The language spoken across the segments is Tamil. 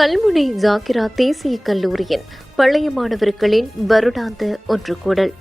கல்முனை ஜாகிரா தேசிய கல்லூரியின் பழைய மாணவர்களின் வருடாந்த ஒன்று கூடல்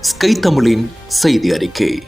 ஸ்கை தமிழின் செய்தி அறிக்கை.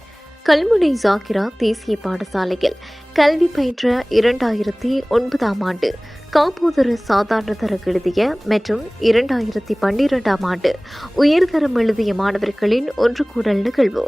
கல்முனை ஜாகிரா தேசிய பாடசாலையில் கல்வி பயின்ற இரண்டாயிரத்தி ஒன்பதாம் ஆண்டு காப்போதர சாதாரண தர எழுதிய மற்றும் இரண்டாயிரத்தி பன்னிரெண்டாம் ஆண்டு உயர்தரம் எழுதிய மாணவர்களின் ஒன்று கூடல் நிகழ்வு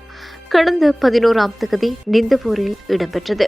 கடந்த பதினோராம் தேதி நிந்தவூரில் இடம்பெற்றது.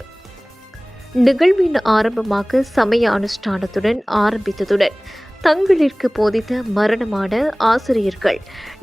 நிகழ்வின் ஆரம்பமாக சமய அனுஷ்டானத்துடன் ஆரம்பித்ததுடன் தங்களிற்கு போதித்த மரணமான ஆசிரியர்கள்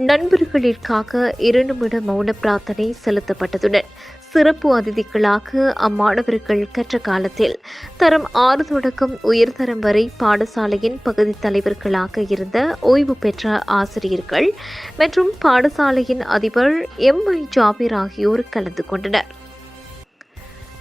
நண்பர்களிற்காக இரு நிமிட மௌன பிரார்த்தனை செலுத்தப்பட்டதுடன் சிறப்பு அதிதிகளாக அம்மாணவர்கள் கற்ற காலத்தில் தரம் ஆறு தொடக்கம் உயர்தரம் வரை பாடசாலையின் பகுதி தலைவர்களாக இருந்த ஓய்வு பெற்ற ஆசிரியர்கள் மற்றும் பாடசாலையின் அதிபர் எம் ஐ ஜாபீர் ஆகியோர் கலந்து கொண்டனர்.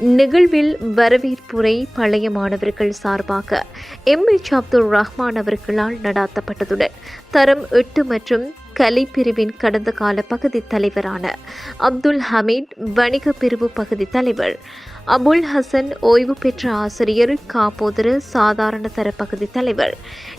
நிகழ்வில் வரவேற்புரை பழைய மாணவர்கள் சார்பாக எம். எச். அப்துல் ரஹ்மான் அவர்களால் நடாத்தப்பட்டதுடன் தரம் எட்டு மற்றும் கலை பிரிவின் கடந்த கால பகுதி தலைவரான அப்துல் ஹமீத் வணிக பிரிவு பகுதி தலைவர் அபுல் ஹசன் ஓய்வு பெற்ற ஆசிரியர் காப்போதர சாதாரண தர பகுதி தலைவர்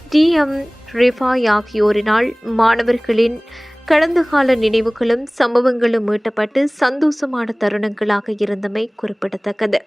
டி. எம். ரிஃபாய் ஆகியோரினால் மாணவர்களின் கடந்த கால நினைவுகளும் சம்பவங்களும் மீட்டப்பட்டு சந்தோஷமான தருணங்களாக இருந்தமை குறிப்பிடத்தக்கது.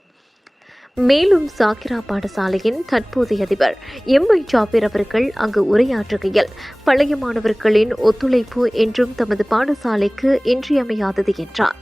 மேலும் சாக்கிரா பாடசாலையின் தற்போதைய அதிபர் எம். ஐ ஜாபீர் அவர்கள் அங்கு உரையாற்றுகையில் பழைய மாணவர்களின் ஒத்துழைப்பு என்றும் தமது பாடசாலைக்கு இன்றியமையாதது என்றார்.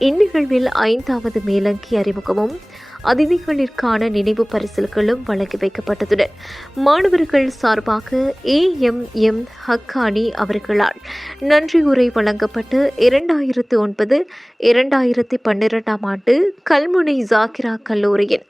இந்நிகழ்வில் ஐந்தாவது மேலங்கி அறிமுகமும் அதிதிகளிற்கான நினைவு பரிசல்களும் வழங்கி வைக்கப்பட்டதுடன் மாணவர்கள் சார்பாக ஏ எம் எம் ஹக்கானி அவர்களால் நன்றியுரை வழங்கப்பட்டு இரண்டாயிரத்து ஒன்பது இரண்டாயிரத்தி பன்னிரெண்டாம் ஆண்டு கல்முனை ஜாகிரா கல்லூரியின்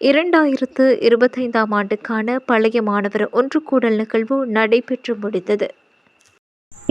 இரண்டாயிரத்து இருபத்தைந்தாம் ஆண்டுக்கான பழைய மாணவர் ஒன்று கூடல் நிகழ்வு நடைபெற்று முடிந்தது.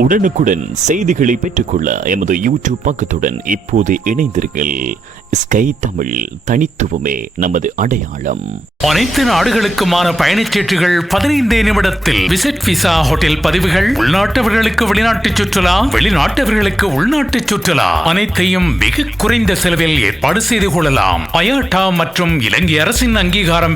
உடனுக்குடன் செய்திகளை பெற்றுக்கொள்ள எமது யூடியூப் பக்கத்துடன் இப்போது இணைந்திருங்கள். ஸ்கை தமிழ் தனித்துவமே நமது அடையாளம். அனைத்து நாடுகளுக்குமான பயணச்சீட்டுகள் பதினைந்தே நிமிடத்தில். விசிட் விசா ஹோட்டல் பதிவுகள் உள்நாட்டவர்களுக்கு வெளிநாட்டு சுற்றுலா வெளிநாட்டவர்களுக்கு உள்நாட்டு சுற்றுலா. அனைத்தையும் மிக குறைந்த செலவில் ஏற்பாடு செய்து கொள்ளலாம். அயாட்டா மற்றும் இலங்கை அரசின் அங்கீகாரம்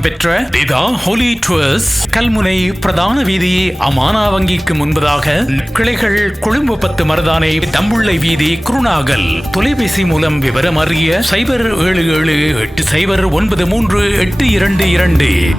பெற்ற திதா ஹோலி டூர்ஸ் கல்முனை பிரதான வீதி அமானா வங்கிக்கு முன்பதாக கிளைகள் கொழும்பு பத்து மருதானை தம்புள்ளை வீதி குருநாகல். தொலைபேசி மூலம் விவரம் அறிய சைபர் ஏழு ஏழு எட்டு சைபர் ஒன்பது மூன்று எட்டு இரண்டு இரண்டு.